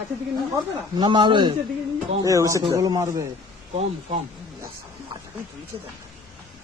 না? না মারবে। ওগুলো মারবে? কম কম।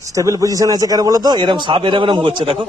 স্টেবল পজিশন আছে কেন বলো তো? এরম সাপ এরম এরম করছে দেখো।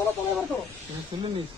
তুলে নিস।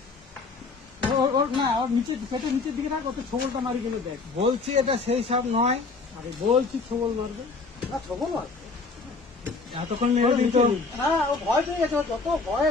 ওর- ওর না ওর নিচে নিচের দিকে রাখ ওতে ছোবলটা মারি গেলে দেখ। বলছি এটা সেই সব নয়। আরে বলছি ছোবল মারবে। না ছবল মার এতক্ষণ মেরে দিত না ও ভয় পেয়ে গেছে যত ভয়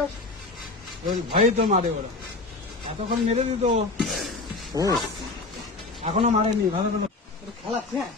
ভয়ে তো মারে ওরা। এতক্ষণ মেরে দিত হুম। এখনও মারেনি ভালো করে ওটা খেলাচ্ছে। হ্যাঁ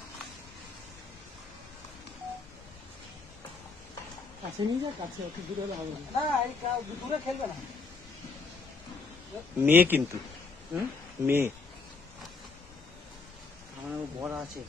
কাছে নিয়ে যা কাছে একটু দূরে হবে। না না এই দূরে খেলবে না। মেয়ে কিন্তু। মেয়ে। আমার ও বড় আছে।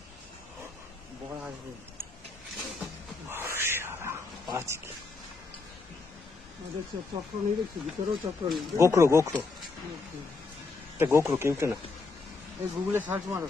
বড় আসবে। চক্র নেই দেখছি ভিতরেও চক্র নেই গোখরো গোখরো। গোখরো কেউটে না। গুগলে সার্চ মারো।